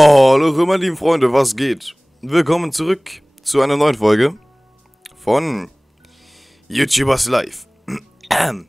Hallo meine lieben Freunde, was geht? Willkommen zurück zu einer neuen Folge von YouTubers Live.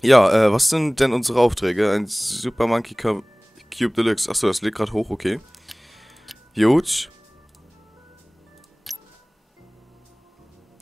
ja, äh, was sind denn unsere Aufträge? Ein Super Monkey Cube Deluxe. Achso, das liegt gerade hoch, okay. Gut.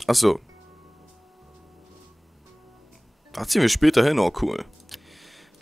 Achso. Da ziehen wir später hin, oh cool.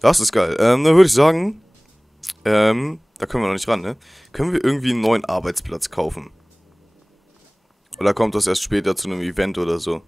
Das ist geil. Ähm, dann würde ich sagen, ähm, da können wir noch nicht ran, ne? Können wir irgendwie einen neuen Arbeitsplatz kaufen? Oder kommt das erst später zu einem Event oder so?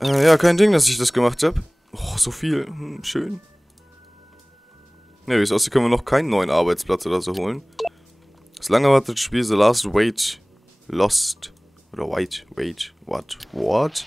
Äh, ja, kein Ding, dass ich das gemacht habe. Oh, so viel. Hm, schön. Ne, wie es aussieht, können wir noch keinen neuen Arbeitsplatz oder so holen. Das lang erwartete Spiel The Last Wait Lost. Oder Wait, Wait, what? What?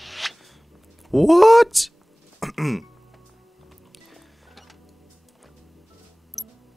What?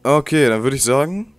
Okay, dann würde ich sagen,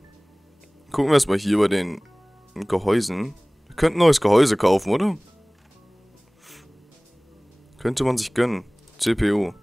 gucken wir erstmal hier bei den Gehäusen. Wir könnten ein neues Gehäuse kaufen, oder? Könnte man sich gönnen. CPU.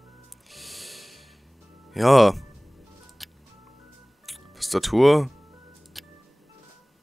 Ja. Tastatur.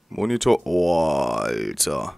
Monitor. Oh, Alter.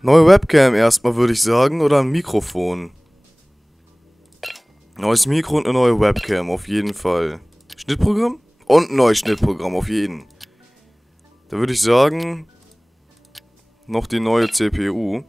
Neue Webcam erstmal, würde ich sagen. Oder ein Mikrofon. Neues Mikro und eine neue Webcam, auf jeden Fall. Schnittprogramm? Und ein neues Schnittprogramm, auf jeden. Da würde ich sagen, noch die neue CPU.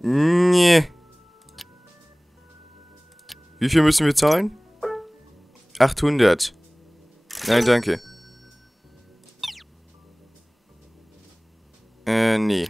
Nee. Wie viel müssen wir zahlen? 800. Nein, danke. Äh, nee.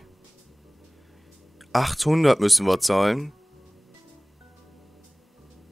800 müssen wir zahlen.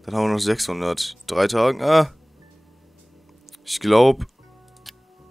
Dann haben wir noch 600. Drei Tagen? Ah. Ich glaube...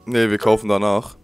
Ne, wir kaufen danach.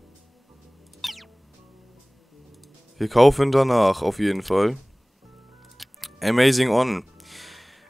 Wir kaufen danach, auf jeden Fall. Amazing On.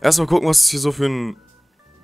Erstmal gucken, was es hier so für ein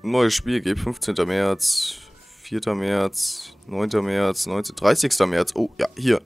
neues Spiel gibt. 15. März, 4. März, 9. März, 19. 30. März. Oh, ja, hier.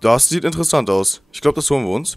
Das sieht interessant aus. Ich glaube, das holen wir uns.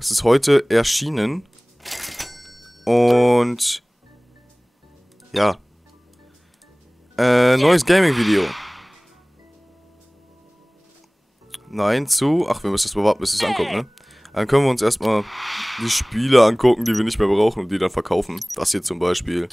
Es ist heute erschienen. Und... Ja. Äh, neues Gaming-Video. Nein, zu... Ach, wir müssen erstmal warten, bis es ankommt, ne? Dann können wir uns erstmal die Spiele angucken, die wir nicht mehr brauchen und die dann verkaufen. Das hier zum Beispiel.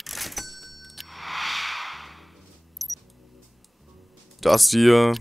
Das hier.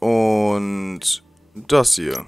Und das hier.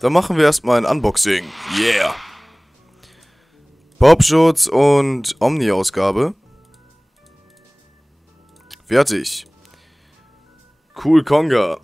Dann machen wir erstmal ein Unboxing. Yeah. Popschutz und Omni-Ausgabe. Fertig. Cool Konga.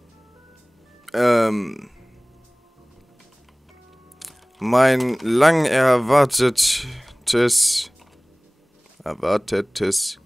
Ähm. Mein lang erwartetes. Erwartetes.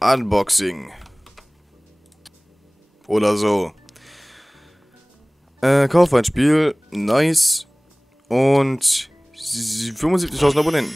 Unboxing. Oder so. Äh, Kauf ein Spiel. Nice. Und 75.000 Abonnenten.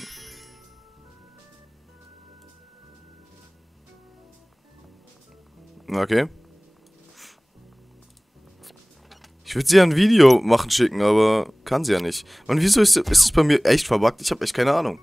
Okay. Ich würde sie ja ein Video machen schicken, aber kann sie ja nicht. Und wieso ist, ist es bei mir echt verbuggt? Ich habe echt keine Ahnung.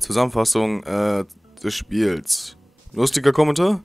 Zusammenfassung äh, des Spiels. Lustiger Kommentar?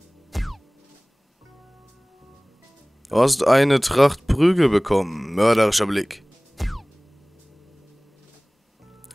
Du hast eine Tracht Prügel bekommen. Mörderischer Blick.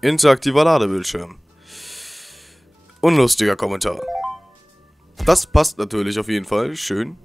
Interaktiver Ladebildschirm. Unlustiger Kommentar. Das passt natürlich auf jeden Fall. Schön.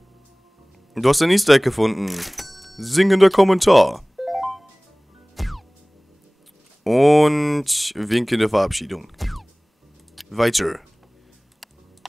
Du hast ein Easter Egg gefunden. Singender Kommentar. Und winkende Verabschiedung. Weiter.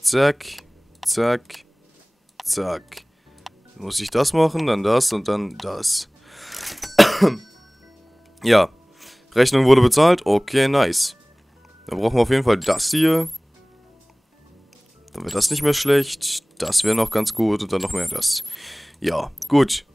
Zack, zack, zack. Muss ich das machen, dann das und dann das. ja. Rechnung wurde bezahlt. Okay, nice. Dann brauchen wir auf jeden Fall das hier. Dann wäre das nicht mehr schlecht. Das wäre noch ganz gut. Und dann noch mehr das. Ja, gut.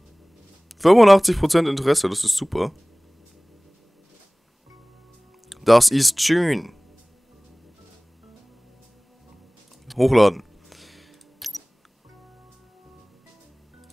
85% Interesse, das ist super. Das ist schön.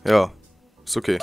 Ja, ist okay.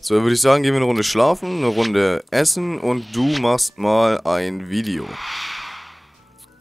So, dann würde ich sagen, gehen wir eine Runde schlafen, eine Runde essen und du machst mal ein Video.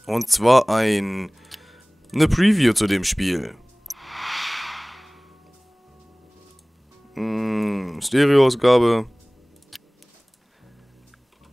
Und zwar ein... eine Preview zu dem Spiel. Hm, Stereoausgabe.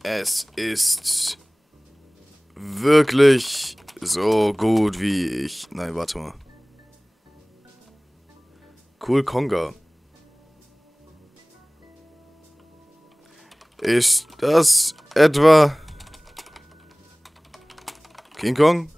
Es ist wirklich so gut wie ich. Nein, warte mal. Cool Konga. Ist das etwa King Kong?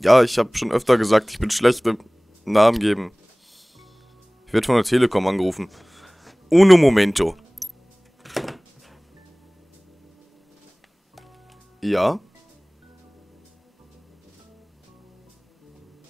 Ja, ich habe schon öfter gesagt, ich bin schlecht im Namen geben. Ich werde von der Telekom angerufen. Uno momento. Ja?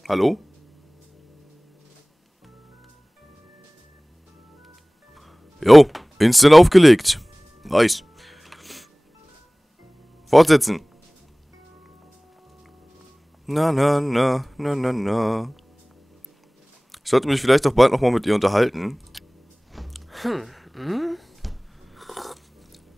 Hallo? Jo, instant aufgelegt. Nice. Fortsetzen. Na, na, na, na, na, na. Ich sollte mich vielleicht auch bald nochmal mit ihr unterhalten. Hm.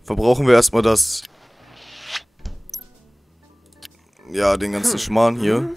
Verbrauchen wir erstmal das... Ja, den ganzen Schmarrn hier.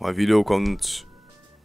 Mein Video kommt...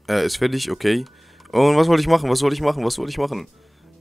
Äh, ist fertig, okay. Und was wollte ich machen? Was wollte ich machen? Was wollte ich machen?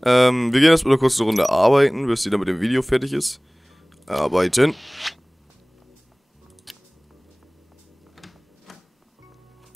Ähm, wir gehen erstmal eine kurze Runde arbeiten, bis sie dann mit dem Video fertig ist. Arbeiten.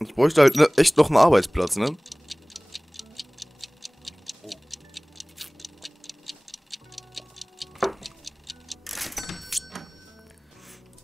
Ich bräuchte halt ne, echt noch einen Arbeitsplatz, ne?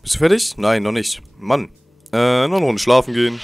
Bist du fertig? Nein, noch nicht. Mann. Äh, noch eine Runde schlafen gehen.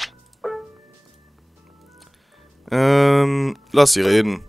Ähm, lass sie reden.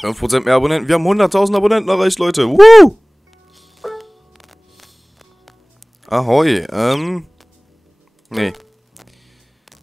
5% mehr Abonnenten. Wir haben 100.000 Abonnenten erreicht, Leute. Woo! Ahoi, ähm... Nee.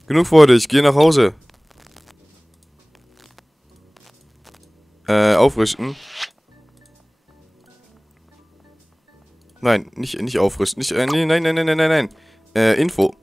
Genug für heute, ich gehe nach Hause. Äh, aufrichten. Nein, nicht, nicht aufrichten. Nicht, äh, nee, nein, nein, nein, nein, nein, nein. Äh, Info.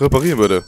Reparieren würde.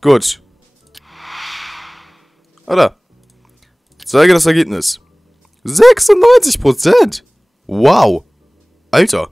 Gut. Oder? Zeige das Ergebnis. 96%! Wow! Alter.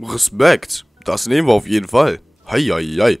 Respekt. Das nehmen wir auf jeden Fall. Hei, hei, hei.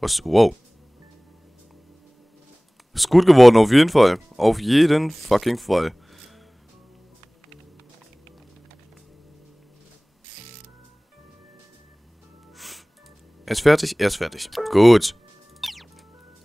Was? Wow. Ist gut geworden, auf jeden Fall. Auf jeden fucking Fall. Er ist fertig? Er ist fertig. Gut.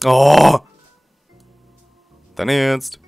Oh! Dann jetzt.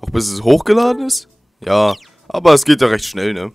Auch bis es hochgeladen ist? Ja, aber es geht ja recht schnell, ne?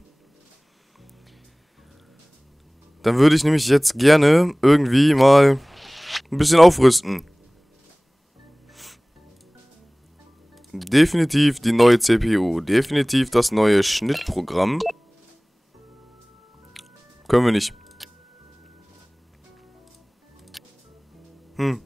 Dann würde ich nämlich jetzt gerne irgendwie mal ein bisschen aufrüsten. Definitiv die neue CPU. Definitiv das neue Schnittprogramm. Können wir nicht. Hm.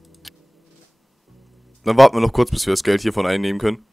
Dann warten wir noch kurz, bis wir das Geld hiervon einnehmen können.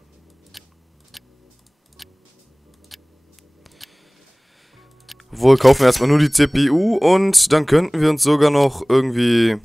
Obwohl, kaufen wir erstmal nur die CPU und dann könnten wir uns sogar noch irgendwie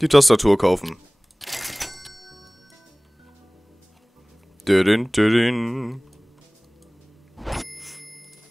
die Tastatur kaufen. Dödin, dödin.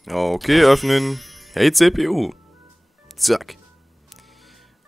Okay, öffnen. Hey CPU. Zack.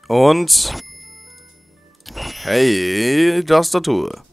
Und Hey, Tastatur.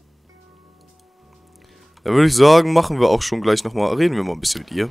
Dann würde ich sagen, machen wir auch schon gleich nochmal, reden wir mal ein bisschen mit ihr.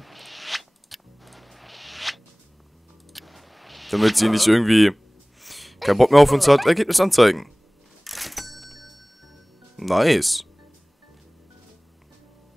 Damit sie nicht irgendwie keinen Bock mehr auf uns hat. Ergebnis anzeigen. Nice.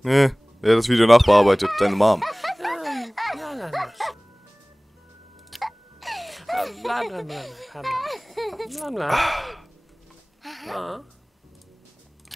Ne, wer das Video nachbearbeitet? Deine Mom.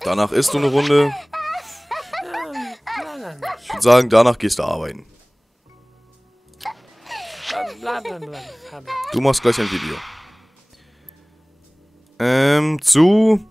Danach isst du eine Runde. Ich würde sagen, danach gehst du arbeiten. Du machst gleich ein Video. Ähm, zu...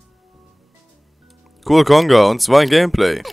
Cool Konga, und zwar ein Gameplay.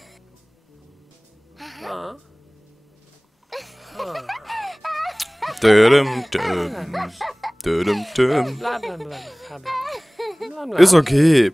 Dödem, dödem, dödem, dödem. Ist okay.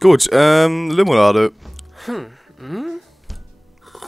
Gut, ähm, Limonade.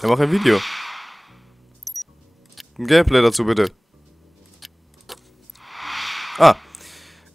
Ja, mach ein Video. Ein Gameplay dazu, bitte. Ah.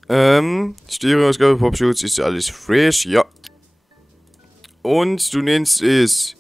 Ähm, Stereoausgabe, Popschutz, ist alles fresh, ja. Und du nennst es.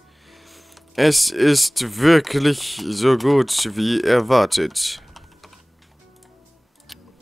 Es ist wirklich so gut wie erwartet.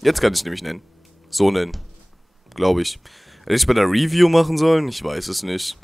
Jetzt kann ich es nämlich nennen. So nennen. Glaube ich. Hätte ich es bei der Review machen sollen? Ich weiß es nicht.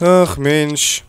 Ach Mensch.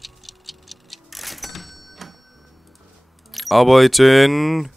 Arbeiten.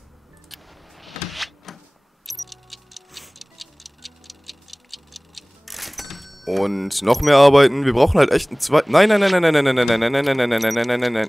Und noch mehr arbeiten. Wir brauchen halt echt einen zweiten. Nein, nein, nein, nein, nein, nein, nein, nein, nein, nein, nein, nein, nein, nein, nein, nein, nein.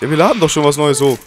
Ja, wir laden doch schon was Neues hoch.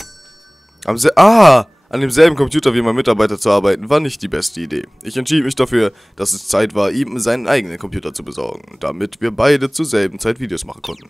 Am se ah, an demselben Computer wie mein Mitarbeiter zu arbeiten, war nicht die beste Idee. Ich entschied mich dafür, dass es Zeit war, ihm seinen eigenen Computer zu besorgen, damit wir beide zur selben Zeit Videos machen konnten.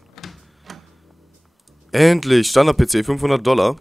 Endlich, Standard-PC, 500 Dollar.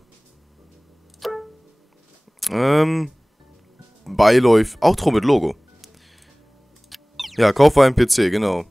Ähm, Beiläuf, auch drum mit Logo. Ja, kaufe einen PC, genau.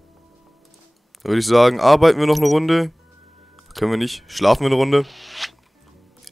Da würde ich sagen, arbeiten wir noch eine Runde. Können wir nicht. Schlafen wir eine Runde.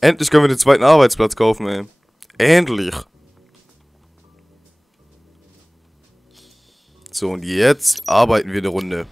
Endlich können wir den zweiten Arbeitsplatz kaufen, ey. Endlich. So, und jetzt arbeiten wir eine Runde.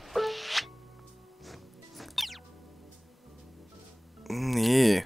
Nee.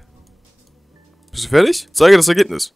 Bist du fertig? Zeige das Ergebnis.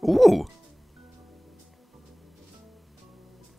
Uh.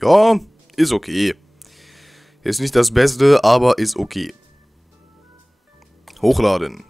Ja, ist okay. Ist nicht das Beste, aber ist okay. Hochladen.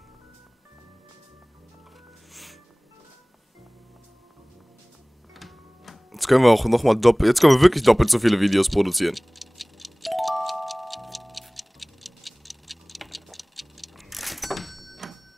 Jetzt können wir auch nochmal doppelt. Jetzt können wir wirklich doppelt so viele Videos produzieren.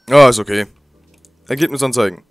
Ja, ist okay. Ergebnis anzeigen.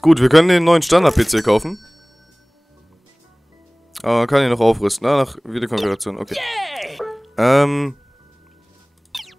Gut, wir können den neuen Standard-PC kaufen. Aber man kann ihn noch aufrüsten, ne? Nach Videokonfiguration, okay. Ähm.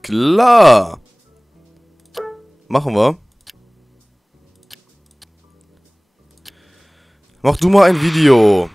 Klar. Machen wir. Mach du mal ein Video.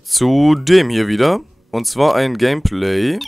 Zu dem hier wieder. Und zwar ein Gameplay.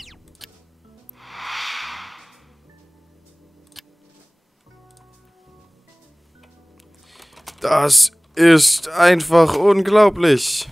Das ist einfach unglaublich.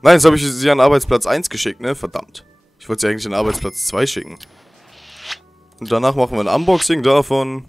Nein, jetzt habe ich sie an Arbeitsplatz 1 geschickt, ne? Verdammt. Ich wollte sie eigentlich an Arbeitsplatz 2 schicken. Und danach machen wir ein Unboxing davon.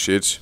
Shit.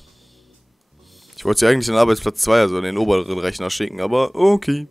Ich wollte sie eigentlich an Arbeitsplatz 2, also an den oberen Rechner schicken, aber okay.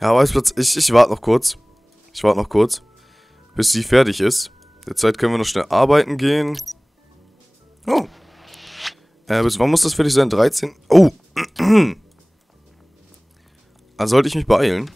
Ja, Arbeitsplatz, ich, ich warte noch kurz. Ich warte noch kurz, bis sie fertig ist. Derzeit können wir noch schnell arbeiten gehen. Oh. Äh, bis wann muss das fertig sein? 13? Oh. Dann sollte ich mich beeilen.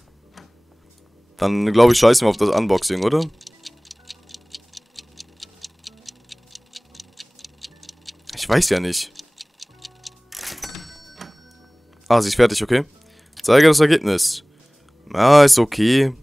Dann glaube ich, scheißen wir auf das Unboxing, oder? Weiß ja nicht. Ah, sie ist fertig, okay. Zeige das Ergebnis. Ja, ist okay.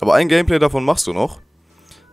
Aber ein Gameplay davon machst du noch.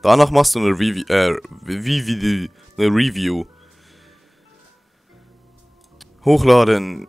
Danach machst du eine Review, äh, Review, eine Review. Hochladen.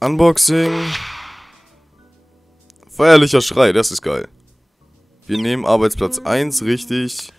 Unboxing. Feierlicher Schrei, das ist geil. Wir nehmen Arbeitsplatz 1, richtig.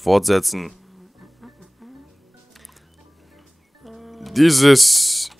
Fortsetzen. Dieses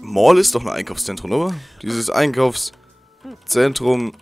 Mall ist doch ein Einkaufszentrum, oder? Dieses Einkaufszentrum.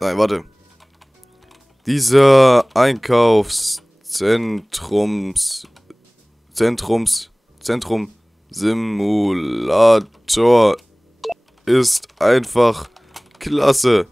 Nein, warte. Dieser Einkaufszentrums. Zentrums. Zentrum Simulator ist einfach klasse.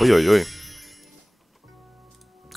Uiuiui.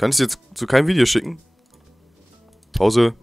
Kann ich jetzt zu keinem Video schicken? Pause.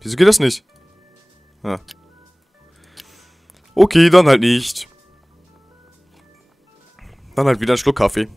Wieso geht das nicht? Ah. Okay, dann halt nicht. Dann halt wieder ein Schluck Kaffee.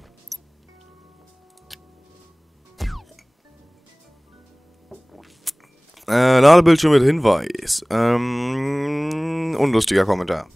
Äh, Ladebildschirm mit Hinweis. Ähm, unlustiger Kommentar.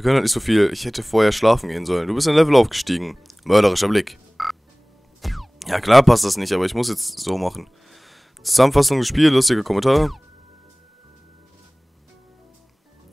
Wir können halt nicht so viel. Ich hätte vorher schlafen gehen sollen. Du bist ein Level aufgestiegen. Mörderischer Blick. Ja, klar passt das nicht, aber ich muss jetzt so machen. Zusammenfassung des Spiels, lustiger Kommentar.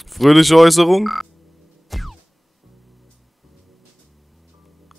Fröhliche Äußerung.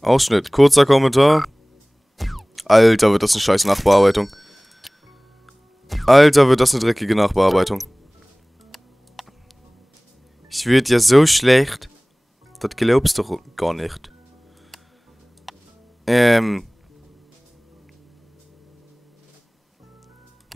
Ausschnitt, kurzer Kommentar. Alter, wird das eine scheiß Nachbearbeitung. Alter, wird das eine dreckige Nachbearbeitung. Ich wird ja so schlecht. Das glaubst du gar nicht. Ähm.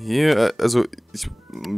Hier, äh, also, ich,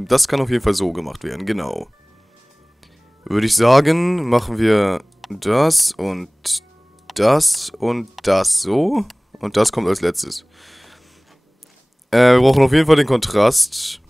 das kann auf jeden Fall so gemacht werden, genau. Würde ich sagen, machen wir das und das und das so. Und das kommt als letztes. Äh, wir brauchen auf jeden Fall den Kontrast.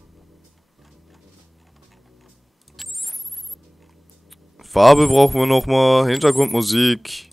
Farbe brauchen wir nochmal. Hintergrundmusik.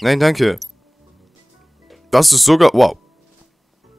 Nein, danke. Das ist sogar... Wow.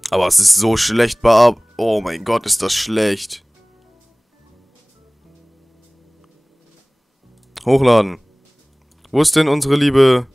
Aber es ist so schlecht bearbeitet. Oh mein Gott, ist das schlecht. Hochladen. Wo ist denn unsere liebe...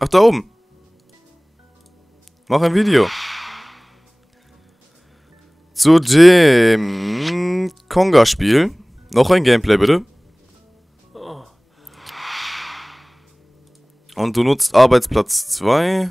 Ach, da oben. Mach ein Video. Zu dem Konga-Spiel. Noch ein Gameplay, bitte. Und du nutzt Arbeitsplatz 2.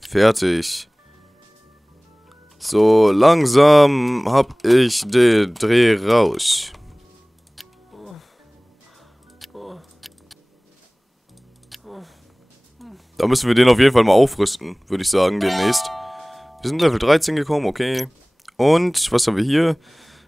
Fertig. So, langsam hab ich den Dreh raus. Da müssen wir den auf jeden Fall mal aufrüsten, würde ich sagen, demnächst. Wir sind Level 13 gekommen, okay. Und, was haben wir hier?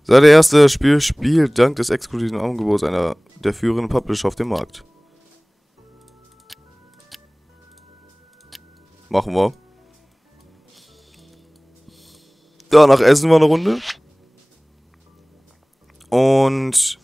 Sei der erste Spiel spielt dank des exklusiven Angebots einer der führenden Publisher auf dem Markt. Machen wir. Danach essen wir eine Runde. Und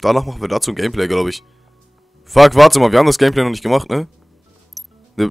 danach machen wir dazu ein Gameplay, glaube ich. Fuck, warte mal, wir haben das Gameplay noch nicht gemacht, ne? Ne,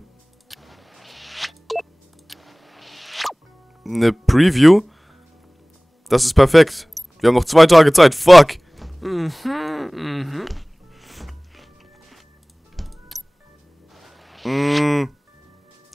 ne Preview? Das ist perfekt. Wir haben noch zwei Tage Zeit. Fuck. Mhm, mhm. Mm,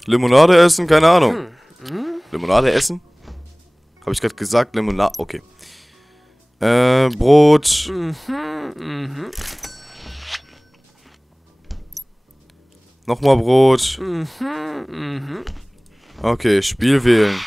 Limonade essen? Keine Ahnung. Mhm. Limonade essen? Habe ich gerade gesagt, Limonade. Okay. Äh, Brot. Mhm, mhm. Nochmal Brot. Mhm, mhm. Okay, Spiel wählen.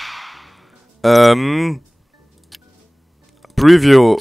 Ähm. Preview.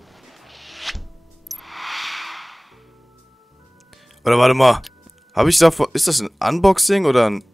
Oder warte mal. Habe ich da... Ist das ein Unboxing oder ein...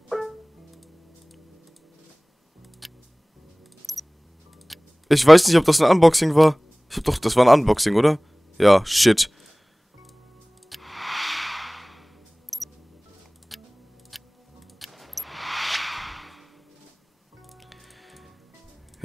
Ich weiß nicht, ob das ein Unboxing war. Ich hab doch... Das war ein Unboxing, oder? Ja, shit.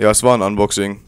Ja, es war ein Unboxing.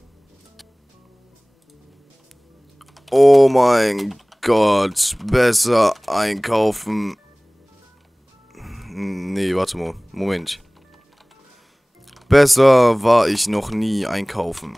Oh mein Gott. Besser einkaufen. Nee, warte mal. Moment. Besser war ich noch nie einkaufen.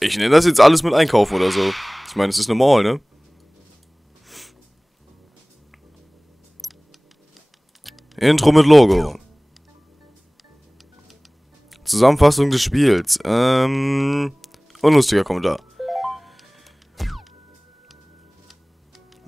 Ich nenne das jetzt alles mit Einkaufen oder so. Ich meine, es ist normal, ne? Intro mit Logo. Zusammenfassung des Spiels. Ähm, unlustiger Kommentar.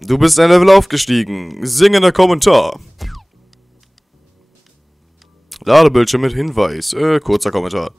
Du bist ein Level aufgestiegen. Singender Kommentar. Ladebildschirm mit Hinweis. Äh, kurzer Kommentar.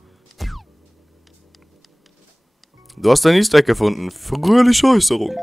Du hast ein Easter Egg gefunden. Fröhliche Äußerung.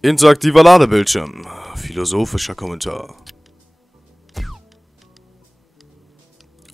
Interaktiver Ladebildschirm. Philosophischer Kommentar.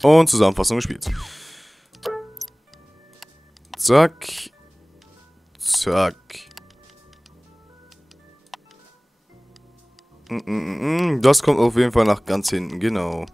Und Zusammenfassung des Spiels. Zack. Zack. Mm, mm, mm, das kommt auf jeden Fall nach ganz hinten, genau.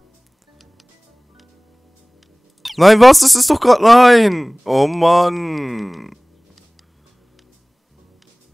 Nein, was? Das ist doch gerade... Nein! Oh Mann.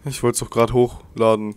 Ich wollte es doch gerade hochladen.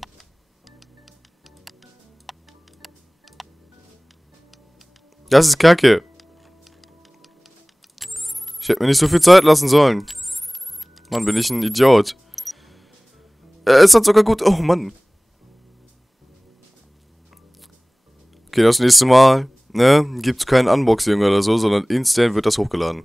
Das ist kacke. Ich hätte mir nicht so viel Zeit lassen sollen. Mann, bin ich ein Idiot. Äh, es hat sogar gut... Oh, Mann. Okay, das nächste Mal, ne, gibt's kein Unboxing oder so, sondern instant wird das hochgeladen.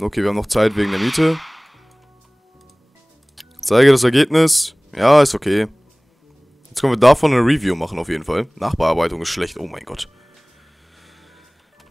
Okay, wir haben noch Zeit wegen der Miete. Zeige das Ergebnis. Ja, ist okay. Jetzt können wir davon eine Review machen auf jeden Fall. Nachbearbeitung ist schlecht. Oh mein Gott.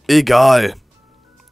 Egal.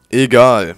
Egal.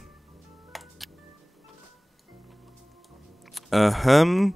Ahem.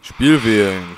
Spiel wählen.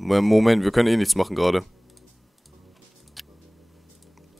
Moment, wir können eh nichts machen gerade.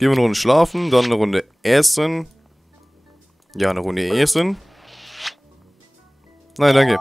Gehen wir eine Runde schlafen, dann eine Runde essen. Ja, eine Runde essen. Nein, danke.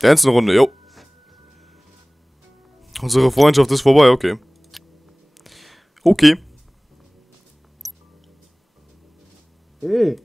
Dance eine Runde, jo. Unsere Freundschaft ist vorbei, okay. Okay. Hey.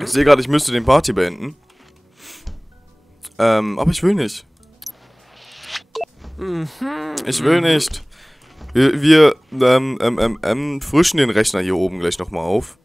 Ich sehe gerade, ich müsste den Party beenden. Ähm, aber ich will nicht. Ich will nicht. Wir, wir ähm, ähm, ähm, ähm, frischen den Rechner hier oben gleich nochmal auf.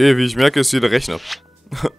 Okay, wie ich merke, ist hier der Rechner.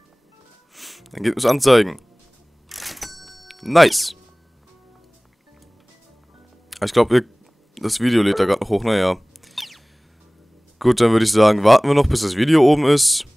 Dann geht es anzeigen. Nice. Ich glaube, das Video lädt da gerade noch hoch. Naja. Gut, dann würde ich sagen, warten wir noch, bis das Video oben ist.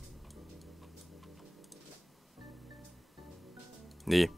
Nee.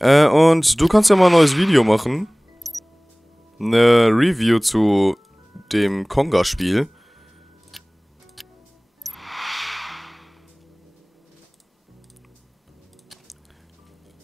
Äh, und du kannst ja mal ein neues Video machen. Eine Review zu dem Konga-Spiel.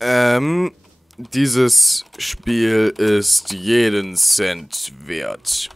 Ähm, dieses Spiel ist jeden Cent wert.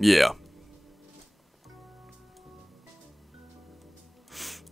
Yeah.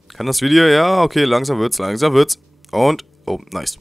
Kann das Video? Ja, okay, langsam wird's, langsam wird's. Und, oh, nice.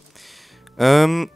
Ähm,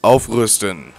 aufrüsten.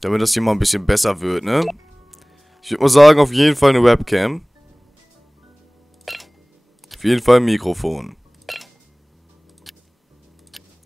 Damit das hier mal ein bisschen besser wird, ne? Ich würde mal sagen, auf jeden Fall eine Webcam. Auf jeden Fall ein Mikrofon.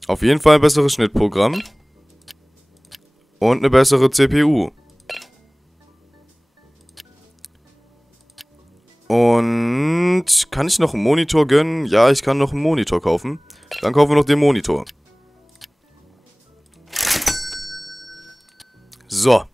Auf jeden Fall ein besseres Schnittprogramm. Und eine bessere CPU. Und kann ich noch einen Monitor gönnen? Ja, ich kann noch einen Monitor kaufen. Dann kaufen wir noch den Monitor. So.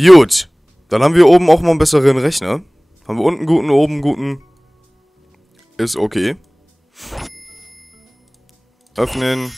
Gut. Dann haben wir oben auch mal einen besseren Rechner. Haben wir unten einen guten, oben einen guten. Ist okay. Öffnen.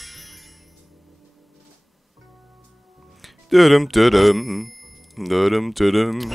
Dödem, dödem. Dödem, dödem.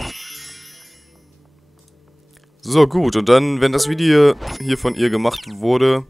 So, gut. Und dann, wenn das Video hier von ihr gemacht wurde,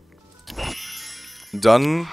dann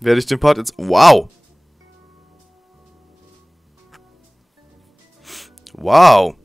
werde ich den Part jetzt... Wow! Wow.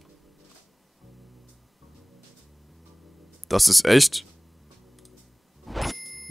Das ist echt.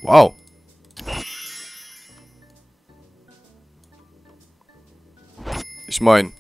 Wow. Ich meine.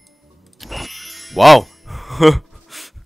Wow.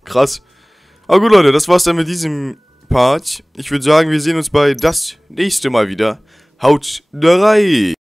Krass. Aber gut, Leute, das war's dann mit diesem Part. Ich würde sagen, wir sehen uns bei das nächste Mal wieder. Haut 3.